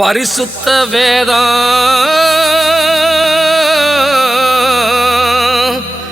பரிசுத்த வேதம்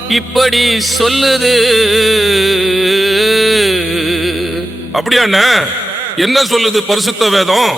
இப்படி சொல்லுது. அப்படியா? என்ன சொல்லுது பரிசுத்த வேதம்?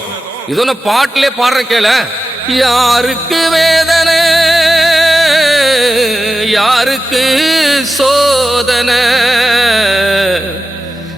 இது ஒன்று பாட்டிலே பாடுற கேள. யாருக்கு வேதனை? யாருக்கு சோதனை?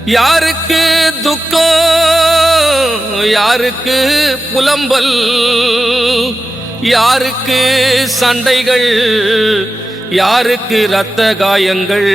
யாருக்கு துக்கம்? யாருக்கு புலம்பல்? யாருக்கு சண்டைகள்? யாருக்கு இரத்த காயங்கள்?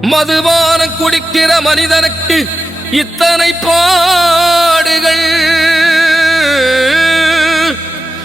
மதுபானம் குடிக்கிற மனிதனுக்கு இத்தனை பாடுகள்.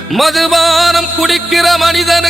மதுபானம் குடிக்கிற மனிதன்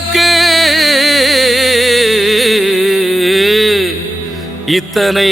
இத்தனை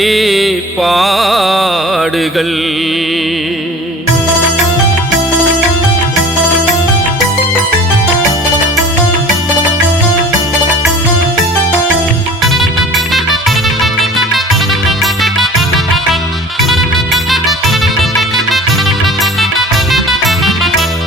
பாடுகள்.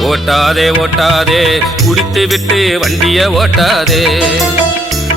ஓட்டாதே ஓட்டாதே குடித்து விட்டு வண்டிய ஓட்டாதே.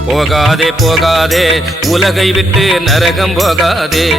போகாதே போகாதே. உலகை விட்டு நரகம் போகாதே.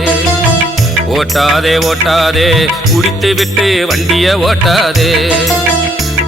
ஓட்டாதே ஓட்டாதே. குடித்து விட்டு வண்டிய ஓட்டாதே.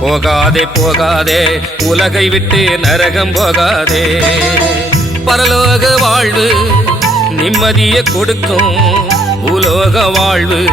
போகாதே போகாதே. உலகை விட்டு நரகம் போகாதே. பரலோக வாழ்வு நிம்மதிய கொடுக்கும். உலோக வாழ்வு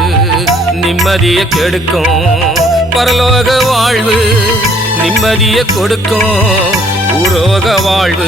நிம்மதிய கெடுக்கும். பரலோக வாழ்வு நிம்மதிய கொடுக்கும். பூரோக வாழ்வு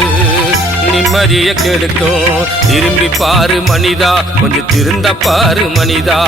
நிம்மதிய கெடுக்கும் திரும்பி பாரு மனிதா கொஞ்சம் திருந்த பாரு மனிதா.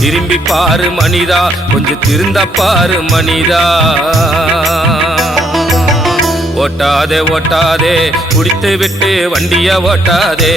திரும்பி பாரு மனிதா கொஞ்சம் திருந்த பாரு மனிதா. ஓட்டாதே ஓட்டாதே குடித்து விட்டு வண்டிய ஓட்டாதே.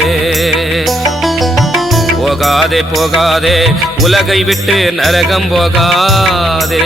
போகாதே போகாதே உலகை விட்டு நரகம் போகாதே.